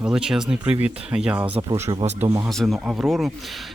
Величезний привіт! Я запрошую вас до магазину Аврору.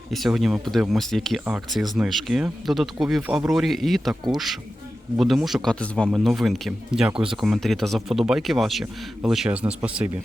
І сьогодні ми подивимося, які акції знижки додаткові в Аврорі, і також будемо шукати з вами новинки. Дякую за коментарі та за вподобайки ваші. Величезне спасибі.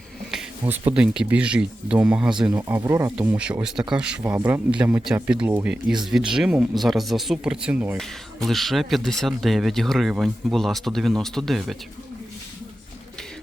Господинки, біжіть до магазину Аврора, тому що ось така швабра для миття підлоги із віджимом зараз за супер ціною. Лише 59 гривень, була 199.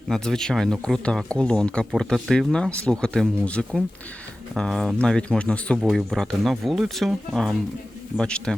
Надзвичайно крута колонка портативна, слухати музику. Навіть можна з собою брати на вулицю. Бачите,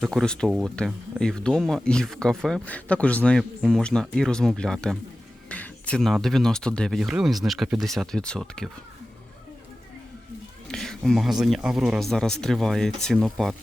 використовувати і вдома, і в кафе. Також з нею можна і розмовляти. Ціна 99 гривень, знижка 50%. У магазині Аврора зараз триває цінопад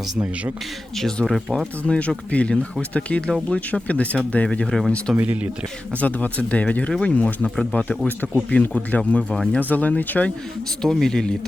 знижок. Чи зорепад знижок, пілінг ось такий для обличчя 59 гривень 100 мл. За 29 гривень можна придбати ось таку пінку для вмивання зелений чай 100 мл.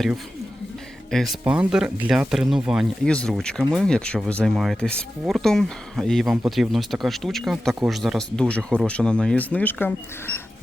Еспандер для тренувань із ручками, якщо ви займаєтесь спортом, і вам потрібна ось така штучка. Також зараз дуже хороша на неї знижка.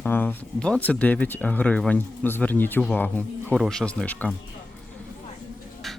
А, 29 гривень. Зверніть увагу, хороша знижка.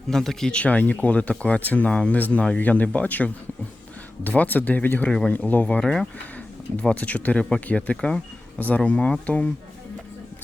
На такий чай ніколи така ціна не знаю, я не бачив. 29 гривень ловаре, 24 пакетика з ароматом.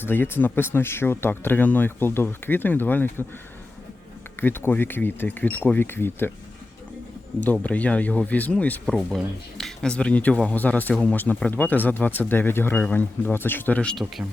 Здається, написано, що так, трав'яної плодових квітів, індивідуальних квіткові квіти, квіткові квіти. Добре, я його візьму і спробую. Зверніть увагу, зараз його можна придбати за 29 гривень, 24 штуки.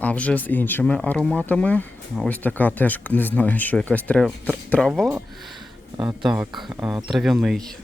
А вже з іншими ароматами. Ось така теж не знаю, що якась трав- трава. Так, трав'яний.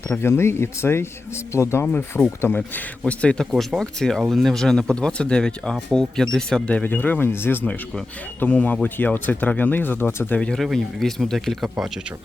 Трав'яний і цей з плодами, фруктами. Ось цей також в акції, але не вже не по 29, а по 59 гривень зі знижкою. Тому, мабуть, я оцей трав'яний за 29 гривень візьму декілька пачечок.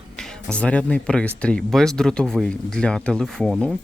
Зарядний пристрій бездротовий для телефону.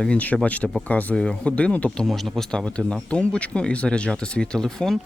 Він ще, бачите, показує годину, тобто можна поставити на тумбочку і заряджати свій телефон.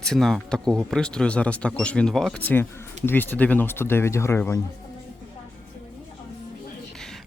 Ціна такого пристрою зараз також він в акції 299 гривень.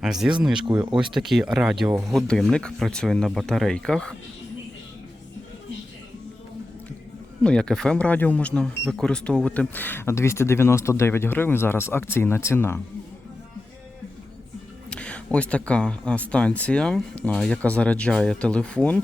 Зі знижкою ось такий радіогодинник працює на батарейках. Ну, як FM радіо можна використовувати. 299 гривень зараз акційна ціна. Ось така станція, яка заряджає телефон,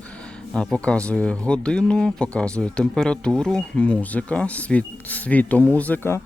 показує годину, показує температуру, музика, світ, світомузика.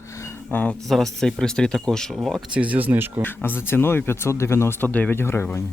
Зараз цей пристрій також в акції зі знижкою, а за ціною 599 гривень.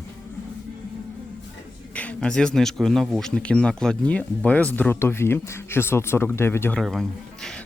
Зі знижкою навушники накладні бездротові 649 гривень.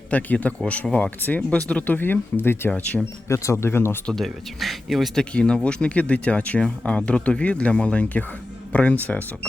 Такі також в акції бездротові, дитячі 599. І ось такі навушники дитячі, а дротові для маленьких принцесок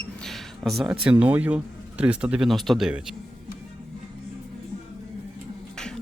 за ціною 399.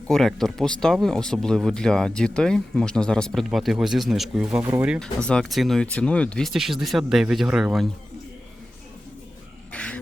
Коректор постави, особливо для дітей. Можна зараз придбати його зі знижкою в Аврорі за акційною ціною 269 гривень.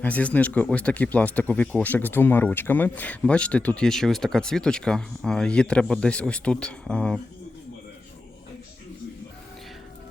Зі знижкою ось такий пластиковий кошик з двома ручками. Бачите, тут є ще ось така цвіточка. Її треба десь ось тут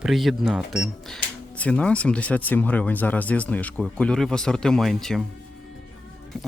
приєднати. Ціна 77 гривень зараз зі знижкою. Кольори в асортименті.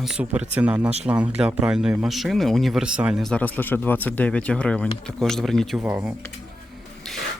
Супер ціна на шланг для пральної машини. Універсальний. Зараз лише 29 гривень. Також зверніть увагу.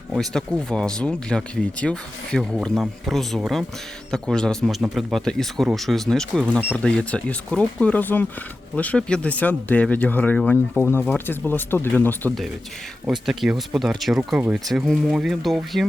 Ось таку вазу для квітів, фігурна, прозора. Також зараз можна придбати із хорошою знижкою. Вона продається із коробкою разом лише 59 гривень. Повна вартість була 199. Ось такі господарчі рукавиці гумові, довгі.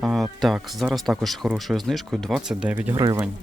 А, так, зараз також хорошою знижкою 29 гривень.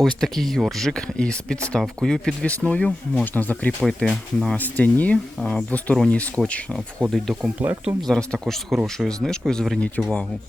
Ось такий йоржик із підставкою підвісною можна закріпити на стіні. Двосторонній скотч входить до комплекту. Зараз також з хорошою знижкою. Зверніть увагу.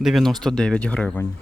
99 гривень.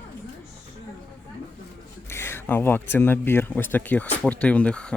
А в набір ось таких спортивних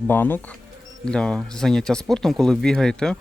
банок для заняття спортом, коли бігаєте.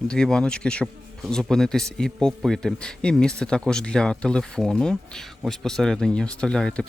Дві баночки, щоб зупинитись і попити. І місце також для телефону. Ось посередині вставляєте,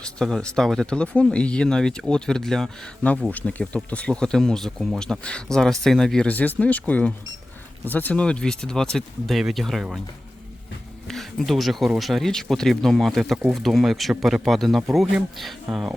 ставите телефон, і є навіть отвір для навушників, тобто слухати музику можна. Зараз цей набір зі знижкою за ціною 229 гривень. Дуже хороша річ, потрібно мати таку вдома, якщо перепади напруги.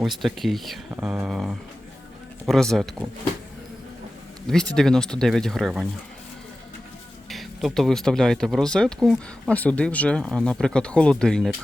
Ось такий розетку. 299 гривень. Тобто ви вставляєте в розетку, а сюди вже, наприклад, холодильник.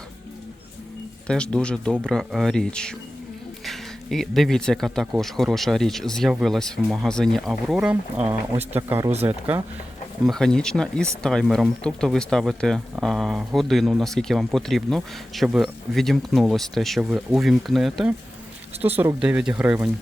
Теж дуже добра річ. І дивіться, яка також хороша річ з'явилась в магазині Аврора. Ось така розетка механічна із таймером. Тобто ви ставите годину, наскільки вам потрібно, щоб відімкнулось те, що ви увімкнете. 149 гривень.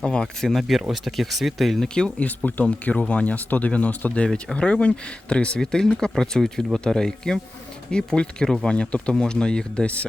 В акції набір ось таких світильників із пультом керування 199 гривень. Три світильника працюють від батарейки і пульт керування. Тобто можна їх десь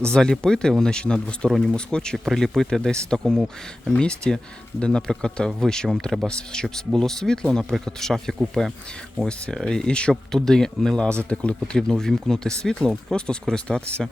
заліпити, вони ще на двосторонньому скотчі, приліпити десь в такому місці, де, наприклад, вище вам треба, щоб було світло, наприклад, в шафі купе. Ось, і- щоб туди не лазити, коли потрібно ввімкнути світло, просто скористатися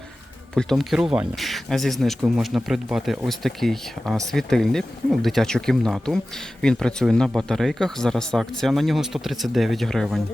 пультом керування. Зі знижкою можна придбати ось такий світильник, ну, в дитячу кімнату. Він працює на батарейках. Зараз акція на нього 139 гривень.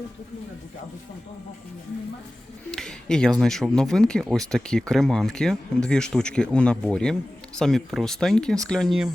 І я знайшов новинки, ось такі креманки, дві штучки у наборі. Самі простенькі, скляні.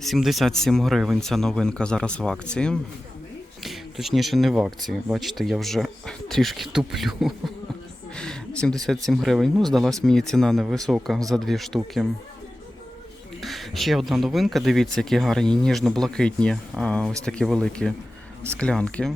77 гривень ця новинка зараз в акції. Точніше, не в акції. Бачите, я вже трішки туплю. 77 гривень. Ну, здалась мені ціна невисока за дві штуки. Ще одна новинка. Дивіться, які гарні ніжно-блакитні, ось такі великі склянки.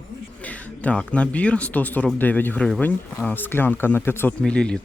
Так, набір 149 гривень, склянка на 500 мл.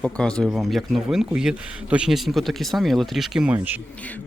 Показую вам як новинку. Є точнісінько такі самі, але трішки менші.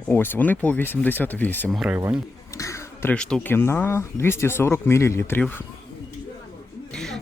Ось, вони по 88 гривень. Три штуки на 240 мл.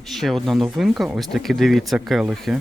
Ще одна новинка. Ось такі дивіться келихи.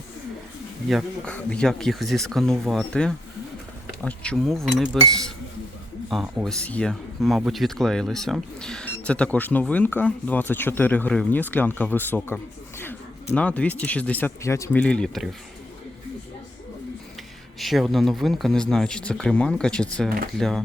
Як, як їх зісканувати? А чому вони без. А, ось є. Мабуть, відклеїлися. Це також новинка. 24 гривні, склянка висока. На 265 мл. Ще одна новинка. Не знаю, чи це креманка, чи це для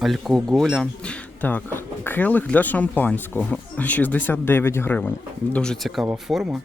алкоголя. Так, келих для шампанського 69 гривень. Дуже цікава форма.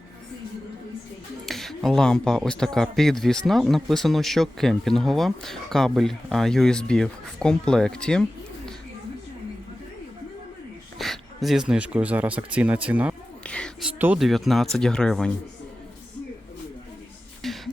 Лампа ось така підвісна. Написано, що кемпінгова. Кабель USB в комплекті. Зі знижкою зараз акційна ціна 119 гривень.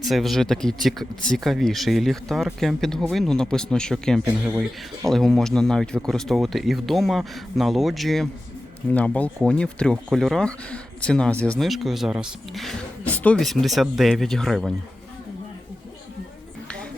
Це вже такий цік- цікавіший ліхтар кемпінговий. Ну, написано, що кемпінговий, але його можна навіть використовувати і вдома, на лоджії, на балконі в трьох кольорах. Ціна зі знижкою зараз 189 гривень.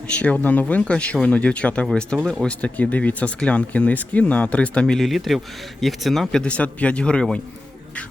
Ще одна новинка, щойно дівчата виставили. Ось такі, дивіться, склянки низькі на 300 мл. Їх ціна 55 гривень.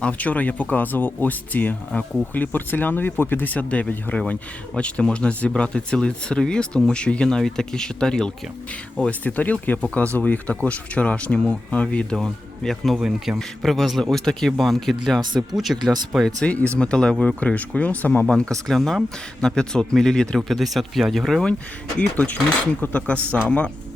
А вчора я показував ось ці е, кухлі порцелянові по 59 гривень. Бачите, можна зібрати цілий сервіс, тому що є навіть такі ще тарілки. Ось ці тарілки я показував їх також в вчорашньому е, відео. Як новинки. Привезли ось такі банки для сипучих, для спецій із металевою кришкою. Сама банка скляна на 500 мл 55 гривень. І точнісінько така сама.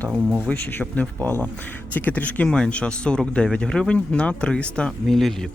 Поставимо вище, щоб не впала. Тільки трішки менша 49 гривень на 300 мл.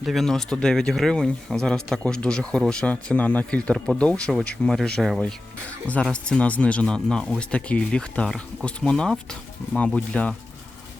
99 гривень. Зараз також дуже хороша ціна на фільтр подовжувач мережевий. Зараз ціна знижена на ось такий ліхтар космонавт, мабуть, для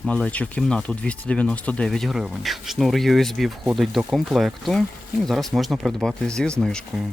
малечі в кімнату 299 гривень. Шнур USB входить до комплекту. І зараз можна придбати зі знижкою.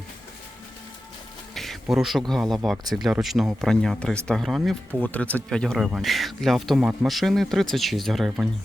Порошок Гала в акції для ручного прання 300 грамів по 35 гривень. Для автомат машини 36 гривень.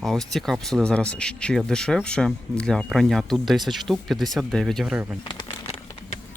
А ось ці капсули зараз ще дешевше. Для прання тут 10 штук 59 гривень.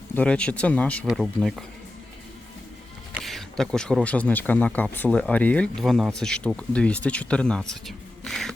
До речі, це наш виробник. Також хороша знижка на капсули Ariel 12 штук 214.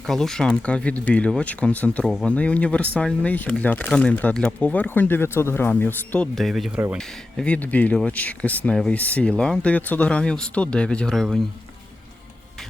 Калушанка відбілювач концентрований універсальний для тканин та для поверхонь 900 грамів 109 гривень. Відбілювач кисневий сіла 900 грамів 109 гривень.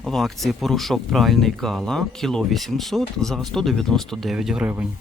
В акції порошок пральний кала кіло 800 за 199 гривень.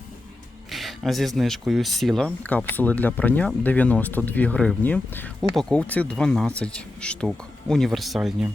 Зі знижкою сіла капсули для прання 92 гривні. Упаковці 12 штук. Універсальні.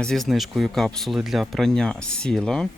Зі знижкою капсули для прання сіла,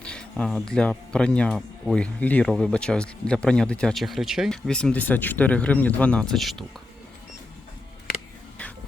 для прання, ой, ліро, вибачаюсь, для прання дитячих речей 84 гривні 12 штук.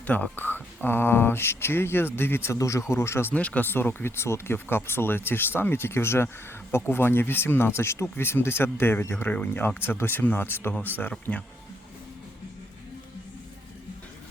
Так, а ще є, дивіться, дуже хороша знижка, 40% капсули. Ті ж самі, тільки вже пакування 18 штук, 89 гривень. Акція до 17 серпня.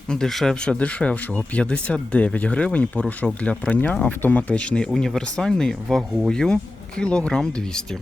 Дешевше дешевшого 59 гривень порошок для прання автоматичний універсальний вагою кілограм 200.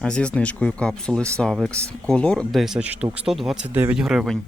А зі знижкою капсули Savex Color 10 штук 129 гривень.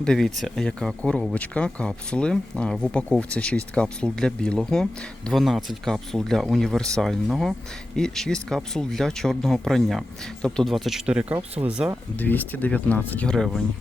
Дивіться, яка коробочка капсули. В упаковці 6 капсул для білого, 12 капсул для універсального і 6 капсул для чорного прання. Тобто 24 капсули за 219 гривень.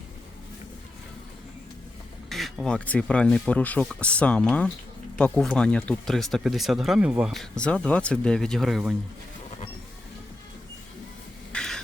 В акції пральний порошок Сама. Пакування тут 350 грамів вага за 29 гривень.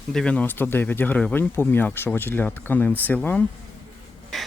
99 гривень пом'якшувач для тканин Сілан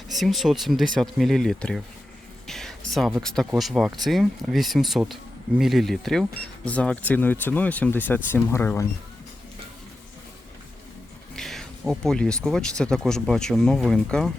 770 мл. Савекс також в акції 800 мл за акційною ціною 77 гривень. Ополіскувач, це також бачу новинка.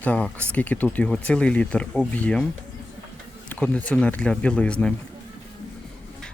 Так, скільки тут його? Цілий літр об'єм. Кондиціонер для білизни.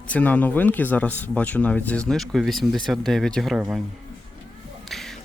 Ціна новинки зараз бачу навіть зі знижкою 89 гривень.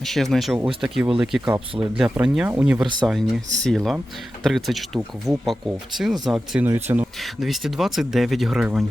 Ще знайшов ось такі великі капсули для прання, універсальні сіла, 30 штук в упаковці за акційною ціною 229 гривень.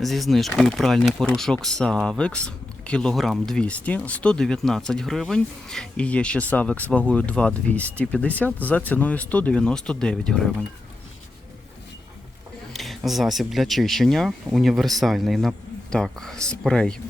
Зі знижкою пральний порошок Savex, кілограм 200, 119 гривень. І є ще Savex вагою 2,250 за ціною 199 гривень. Засіб для чищення універсальний на так, спрей.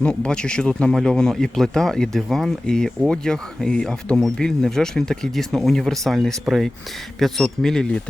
Ну, бачу, що тут намальовано і плита, і диван, і одяг, і автомобіль. Невже ж він такий дійсно універсальний спрей? 500 мл,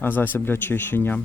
а засіб для чищення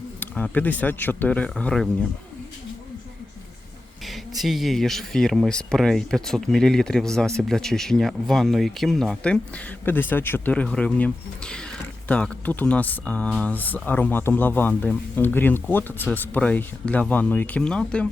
54 гривні. Цієї ж фірми спрей 500 мл засіб для чищення ванної кімнати 54 гривні. Так, тут у нас а, з ароматом лаванди Green Code, це спрей для ванної кімнати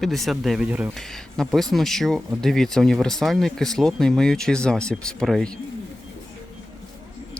59 гривень. Написано, що дивіться, універсальний кислотний миючий засіб спрей.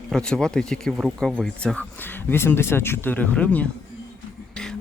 Працювати тільки в рукавицях. 84 гривні.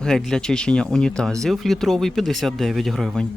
Гель для чищення унітазів літровий 59 гривень.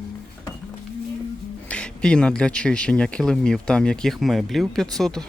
Піна для чищення килимів та м'яких меблів 500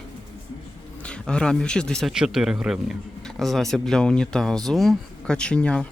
грамів 64 гривні. Засіб для унітазу каченя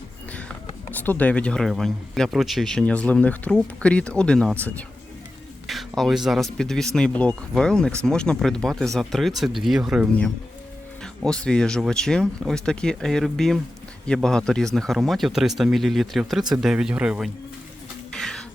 109 гривень. Для прочищення зливних труб кріт 11. А ось зараз підвісний блок Wellnix можна придбати за 32 гривні. Освіжувачі, ось такі AirB. Є багато різних ароматів, 300 мл 39 гривень.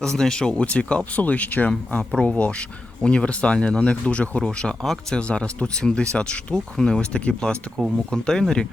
Знайшов у ці капсули ще а, ProWash універсальні. На них дуже хороша акція. Зараз тут 70 штук. Вони ось такі пластиковому контейнері.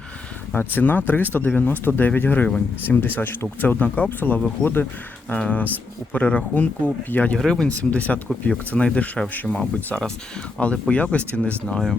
Ціна 399 гривень. 70 штук. Це одна капсула виходить е, у перерахунку 5 гривень 70 копійок. Це найдешевші, мабуть, зараз. Але по якості не знаю.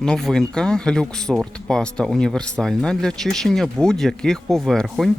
Новинка Люксорт паста універсальна для чищення будь-яких поверхонь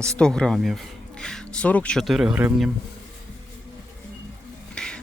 100 грамів. 44 гривні.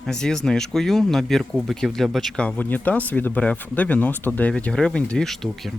Зі знижкою набір кубиків для бачка в унітаз від Бреф 99 гривень 2 штуки.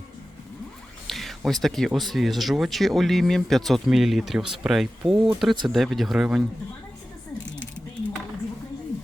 Ось такі освіжувачі Олімі 500 мл спрей по 39 гривень. 12 серпня День молоді в Україні.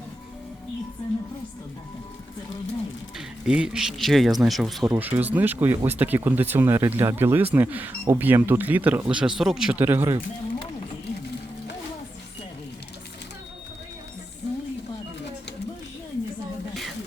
І ще я знайшов з хорошою знижкою ось такі кондиціонери для білизни. Об'єм тут літр лише 44 гривень.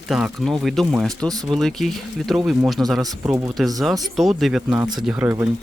Так, новий Доместос великий літровий можна зараз спробувати за 119 гривень.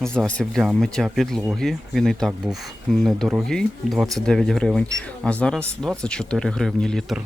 Засіб для миття підлоги. Він і так був недорогий, 29 гривень, а зараз 24 гривні літр.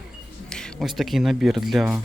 Ось такий набір для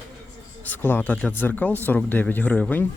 скла та для дзеркал 49 гривень.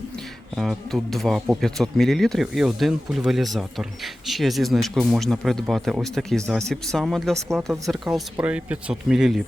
Е, Тут два по 500 мл і один пульверізатор. Ще зі знижкою можна придбати ось такий засіб саме для скла та дзеркал спрей 500 мл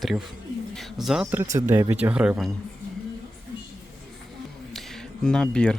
за 39 гривень. Набір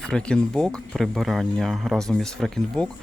фрекінбок, прибирання разом із фрекінбок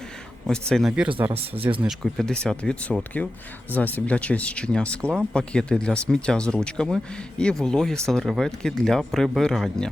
Ось цей набір зараз зі знижкою 50%. Засіб для чищення скла, пакети для сміття з ручками і вологі серветки для прибирання.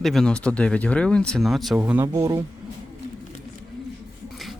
99 гривень ціна цього набору.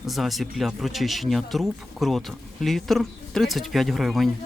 Засіб для прочищення труб, крот літр 35 гривень.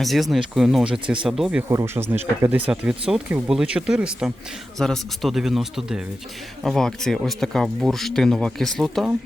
Зі знижкою ножиці садові, хороша знижка 50%, були 400, зараз 199. В акції ось така бурштинова кислота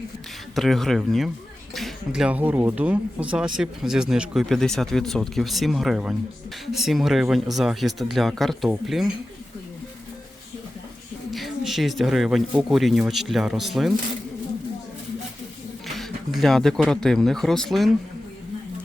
3 гривні. Для городу засіб зі знижкою 50% 7 гривень. 7 гривень захист для картоплі. 6 гривень укорінювач для рослин. Для декоративних рослин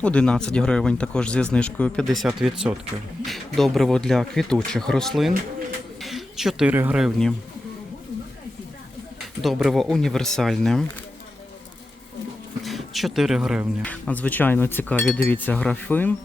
11 гривень також зі знижкою 50%. Добриво для квітучих рослин 4 гривні. Добриво універсальне 4 гривні. Надзвичайно цікаві, дивіться, графин.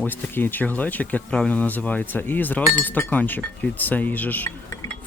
Ось такий чеглечик, як правильно називається, і зразу стаканчик під цей же ж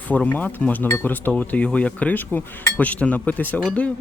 формат. Можна використовувати його як кришку. Хочете напитися води?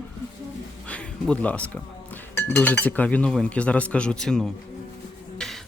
Будь ласка. Дуже цікаві новинки. Зараз скажу ціну.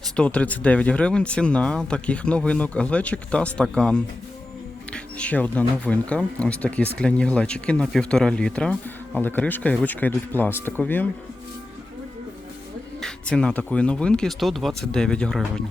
139 гривень ціна таких новинок, глечик та стакан. Ще одна новинка. Ось такі скляні глечики на 1,5 літра, але кришка і ручка йдуть пластикові. Ціна такої новинки 129 гривень.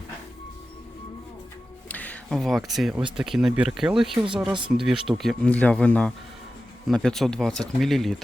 В акції ось такий набір келихів зараз. Дві штуки для вина на 520 мл.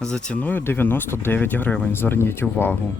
За ціною 99 гривень. Зверніть увагу.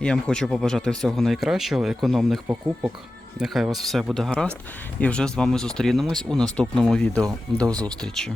Я вам хочу побажати всього найкращого, економних покупок. Нехай у вас все буде гаразд. І вже з вами зустрінемось у наступному відео. До зустрічі!